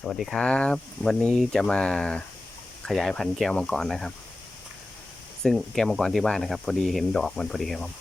สวัสดีครับ วันนี้จะมาขยายพันธุ์แก้วมังกรนะครับ ซึ่งแก้วมังกรที่บ้านนะครับ พอดีเห็นดอกมันพอดีครับผม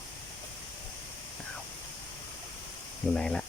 อยู่ไหนละ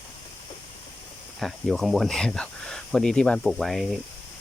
ฮะอยู่ข้างบนเนี่ยครับ พอดีที่บ้านปลูกไว้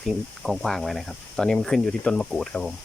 ทิ้งกองขว้างไว้นะครับ ตอนนี้มันขึ้นอยู่ที่ต้นมะกรูดครับผม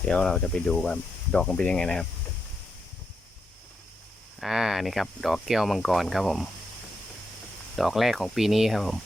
เดี๋ยวเราจะไปดูว่าดอกมันเป็นยังไงนะครับ อ่านี่ครับ ดอกแก้วมังกรครับผมดอกแรกของปีนี้ครับผม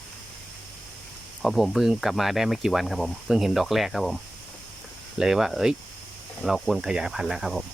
ราะผมเพิ่งกลับมาได้ไม่กี่วันครับผมเพิ่งเห็นดอกแรกครับผม เลยว่า เอ้ย เราควรขยายพันธุ์แล้วครับผม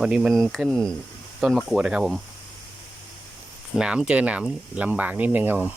วันนี้มันขึ้นต้นมะกรูดนะครับผมหนามเจอหนามลำบากนิดนึงครับผม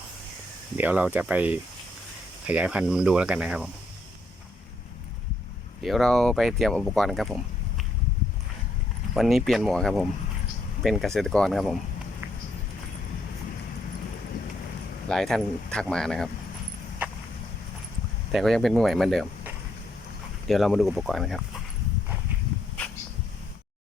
เดี๋ยวเราจะไปขยายพันธุ์มันดูแล้วกันนะครับผม เดี๋ยวเราไปเตรียมอุปกรณ์ครับผม วันนี้เปลี่ยนหมวกครับผม เป็นเกษตรกรครับผม หลายท่านทักมานะครับ แต่ก็ยังเป็นมือใหม่เหมือนเดิม เดี๋ยวเรามาดูอุปกรณ์นะครับ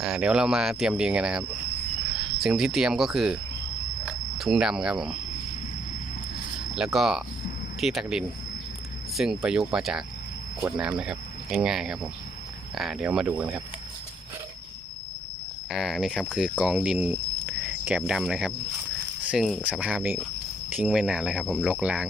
อ่าเดี๋ยวเรามาเตรียมดินกันนะครับ สิ่งที่เตรียมก็คือถุงดำครับผม แล้วก็ที่ตักดิน ซึ่งประยุกต์มาจากขวดน้ำนะครับ ง่ายๆครับผม อ่า เดี๋ยวมาดูกันครับ อ่า นี่ครับคือกองดินแกบดำนะครับ ซึ่งสภาพนี้ทิ้งไว้นานแล้วครับ ผมลกล้าง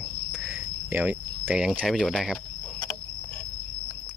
เดี๋ยวแต่ยังใช้ประโยชน์ได้ครับ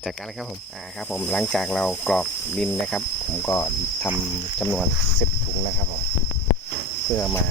จัดการเลยครับผมอ่าครับ ผมหลังจากเรากรอกดินนะครับ ผมก็ทำจำนวนสิบถุงนะครับผมเพื่อมา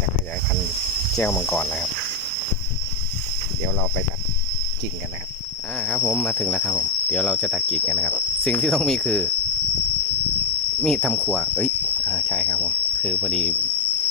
จะขยายพันธุ์แก้วมังกรนะครับ เดี๋ยวเราไปตัดกิ่งกันนะครับอ่าครับผมมาถึงแล้วครับผม เดี๋ยวเราจะตัดกิ่งกันนะครับ สิ่งที่ต้องมีคือ มีดทำครัวเอ้ยอ่าใช่ครับผม คือพอดี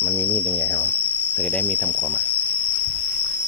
มันมีมีดอย่างเงี้ยครับผมเลยได้มีดทำครัวมา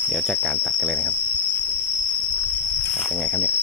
เดี๋ยวจัดการตัดกันเลยนะครับตัดยังไงครับเนี่ย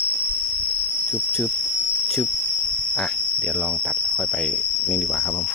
ชุบชุบชุบอะเดี๋ยวลองตัดค่อยไปนี่ดีกว่าครับผม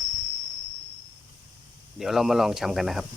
เดี๋ยวเรามาลองชำกันนะครับ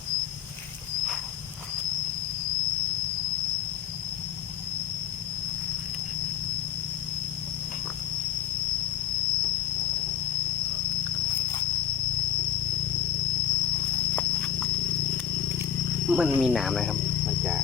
มันมีหน้ำนะครับ มันจะ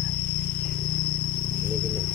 นี่นิดนึง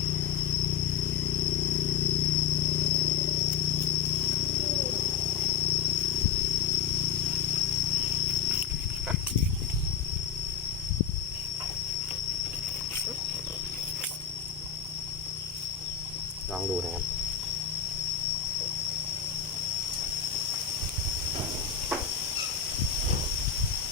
ลองดูนะครับ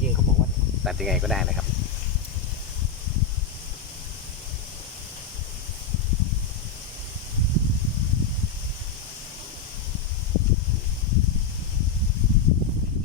จริงเขาบอกว่าตัด ยังไงก็ได้นะครับ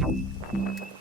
อ่า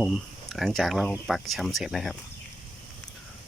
ผม หลังจากเราปักชำเสร็จนะครับ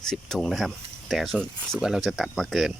สิบถุงนะครับ แต่ส่วนรู้สึกว่าเราจะตัดมาเกิน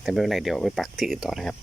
แต่ไม่เป็นไรเดี๋ยวไปปักที่อื่นต่อนะครับ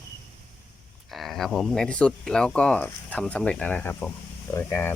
อ่าครับผมในที่สุดเราก็ทำสำเร็จแล้วนะครับ ผม โดยการ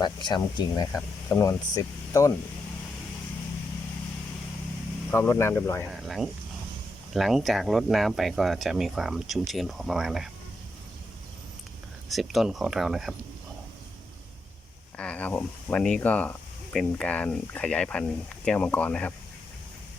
ปักชำกิ่งนะครับจำนวนสิบต้นพร้อมรดน้ำเรียบร้อยฮะหลัง หลังจากรดน้ำไปก็จะมีความชุ่มชื้นพอประมาณนะครับสิบต้นของเรานะครับ อ่าครับผม วันนี้ก็เป็นการขยายพันธุ์แก้วมังกรนะครับ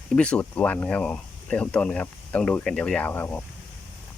อีพิสูดวันครับผม เริ่มต้นครับ ต้องดูกันยาวๆครับผม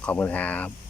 ขอบคุณครับ